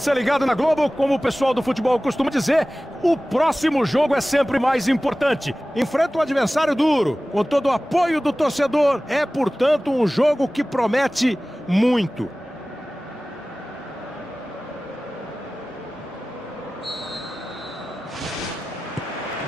Você ligado na Globo, como o pessoal do futebol costuma dizer, o próximo jogo é sempre mais importante. Enfrenta um adversário duro, com todo o apoio do torcedor. É, portanto, um jogo que promete muito.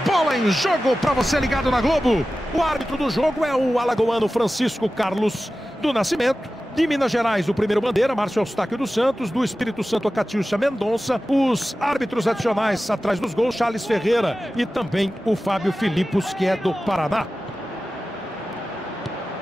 Bola em jogo para você ligado na Globo. O árbitro do jogo é o alagoano Francisco Carlos do Nascimento. De Minas Gerais, o primeiro bandeira, Márcio Eustáquio dos Santos. Do Espírito Santo, a Catiúcia Mendonça. Os árbitros adicionais atrás dos gols, Charles Ferreira e também o Fábio Filipos, que é do Paraná.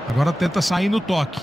Agora tenta sair no toque.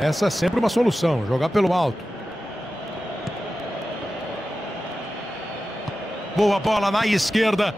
Essa é sempre uma solução, jogar pelo alto. Boa bola na esquerda.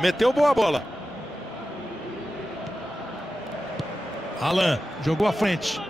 Meteu boa bola. Alan jogou à frente.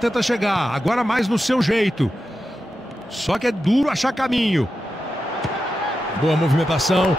Tenta chegar, agora mais no seu jeito. Só que é duro achar caminho. Boa movimentação.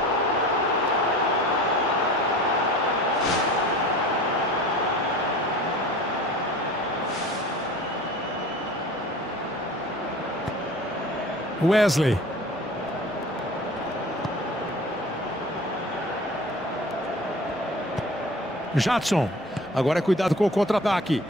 Wesley. Jadson. Agora é cuidado com o contra-ataque.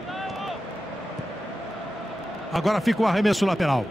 Agora fica o arremesso lateral.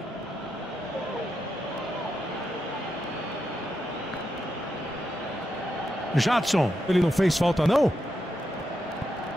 Jadson. Ele não fez falta, não?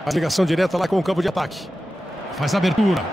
A ligação direta lá com o campo de ataque. Faz a abertura.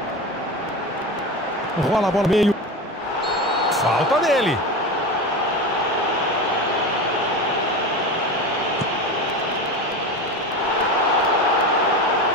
Rola a bola meio. Falta nele.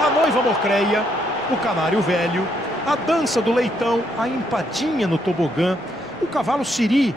A noiva Mocreia, o canário velho, a dança do leitão, a empadinha no tobogã, o cavalo siri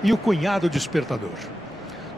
e o cunhado despertador.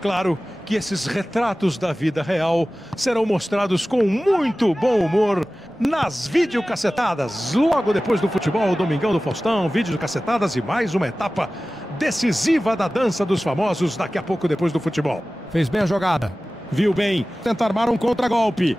Claro que esses retratos da vida real serão mostrados com muito bom humor nas videocacetadas. Logo depois do futebol, Domingão do Faustão, videocacetadas e mais uma etapa decisiva da dança dos famosos daqui a pouco depois do futebol. Fez bem a jogada, viu bem, tenta armar um contragolpe.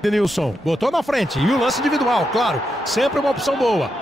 Denilson botou na frente e o lance individual, claro, sempre uma opção boa.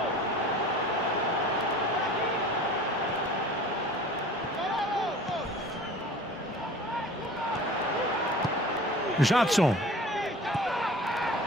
Jadson.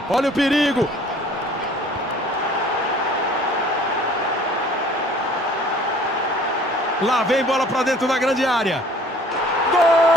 Olha o perigo. Lá vem bola para dentro da grande área. Gol!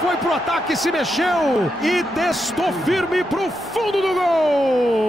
Foi pro ataque, se mexeu e testou firme pro fundo do gol.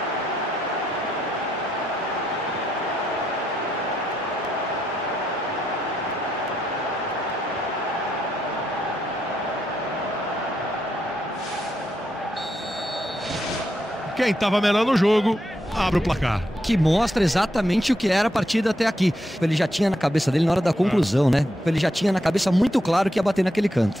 Quem estava melhor no jogo, abre o placar. Que mostra exatamente o que era a partida até aqui. Ele já tinha na cabeça dele na hora da conclusão, né? Ele já tinha na cabeça muito claro que ia bater naquele canto.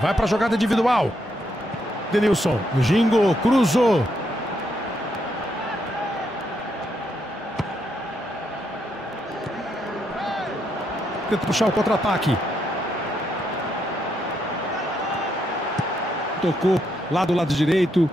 Vai para a jogada individual. Denilson. Gingo cruzou. Tenta puxar o contra-ataque. Tocou lá do lado direito.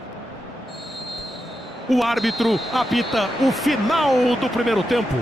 O árbitro apita o final do primeiro tempo.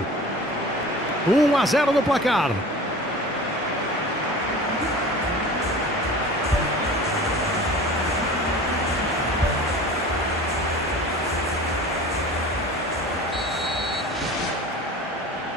1 a 0 no placar.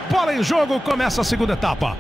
Bola em jogo, começa a segunda etapa.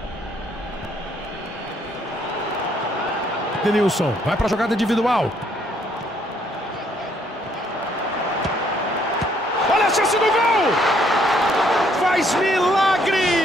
Denilson vai para a jogada individual. Olha a chance do gol! Faz milagre!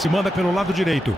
Se manda pelo lado direito.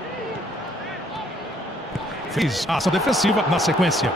Fez a ação defensiva na sequência.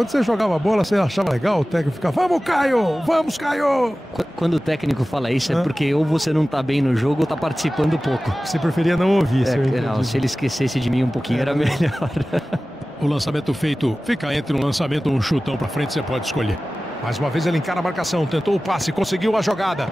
Quando você jogava bola, você achava legal, o técnico ficava, vamos, Caio! Vamos, Caio! Quando o técnico fala isso, é porque ou você não tá bem no jogo ou tá participando pouco. Você preferia não ouvir, se eu É, não, se ele esquecesse de mim um pouquinho, era melhor. O lançamento feito fica entre um lançamento ou um chutão pra frente, você pode escolher. Mais uma vez ele encara a marcação, tentou o passe, conseguiu a jogada.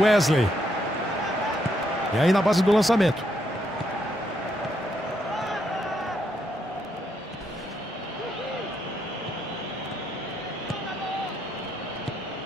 Wesley. E aí na base do lançamento.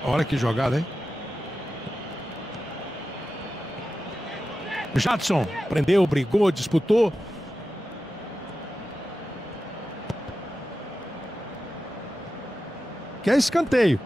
Olha que jogada, hein? Jadson prendeu, brigou, disputou. Que é escanteio.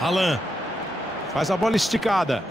Alan faz a bola esticada.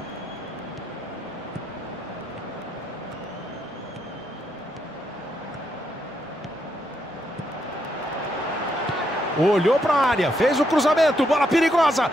Olhou para a área, fez o cruzamento, bola perigosa.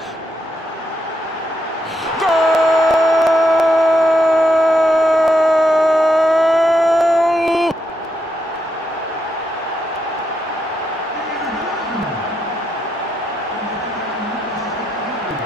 Gol!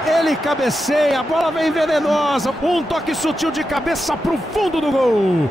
Ele cabeceia, a bola vem venenosa. Um toque sutil de cabeça para o fundo do gol.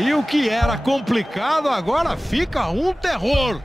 E o que era complicado agora fica um terror.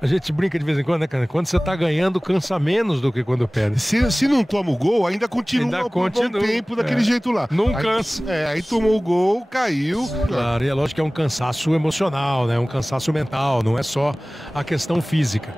A gente brinca de vez em quando, né, cara? Quando você tá ganhando, cansa menos do que quando perde. Se, se não toma o gol, ainda continua Ainda por um bom continua, tempo daquele é. jeito lá. Não Aí- cansa. É, aí tomou o gol, caiu. Claro, e é lógico que é um cansaço emocional, né? Um cansaço mental, não é só a questão física.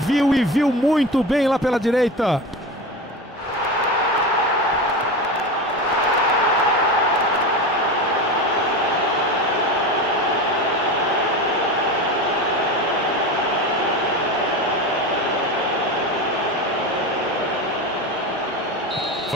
Viu e viu muito bem lá pela direita.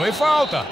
Foi falta.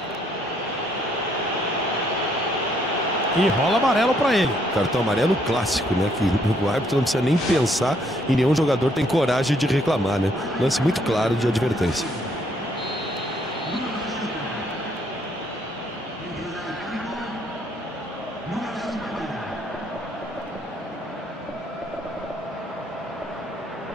E rola amarelo para ele. Cartão amarelo clássico, né? Que o árbitro não precisa nem pensar e nenhum jogador tem coragem de reclamar, né? Lance muito claro de advertência.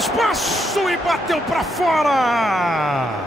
Espaço e bateu para fora.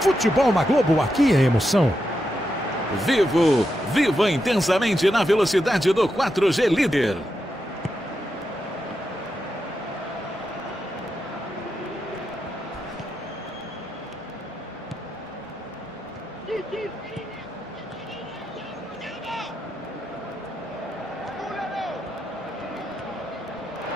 Futebol na Globo, aqui é emoção. Vivo, viva intensamente na velocidade do 4G líder.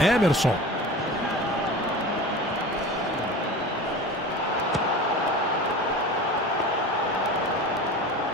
Emerson.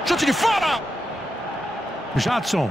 Chute de fora. Jadson.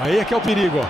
Aí é que é o perigo.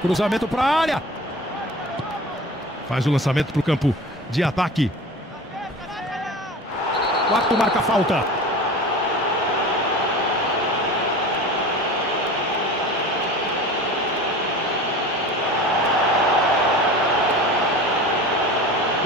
Cruzamento para a área. Faz o lançamento para o campo de ataque. Quarto marca a falta.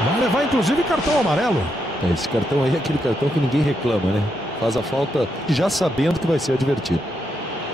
Vai levar inclusive cartão amarelo. É, esse cartão aí é aquele cartão que ninguém reclama, né? Faz a falta já sabendo que vai ser advertido.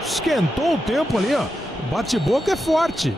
Esquentou o tempo ali, ó. Bate-boca é forte.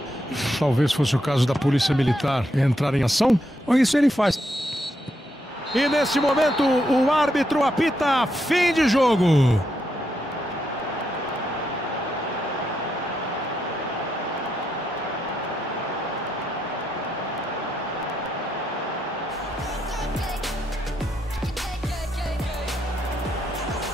Talvez fosse o caso da Polícia Militar entrar em ação. Ou isso ele faz. E neste momento, o árbitro apita fim de jogo.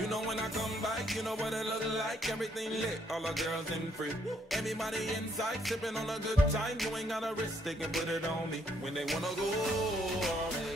You know when I come you know what it look like. Everything lit, all the girls in free. Everybody inside, sipping on a good time. You ain't got a risk, they can put it on me. When they wanna go,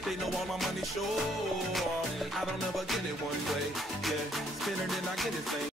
they know all my money show. I don't ever get it one way, yeah. Spinning and I get it same.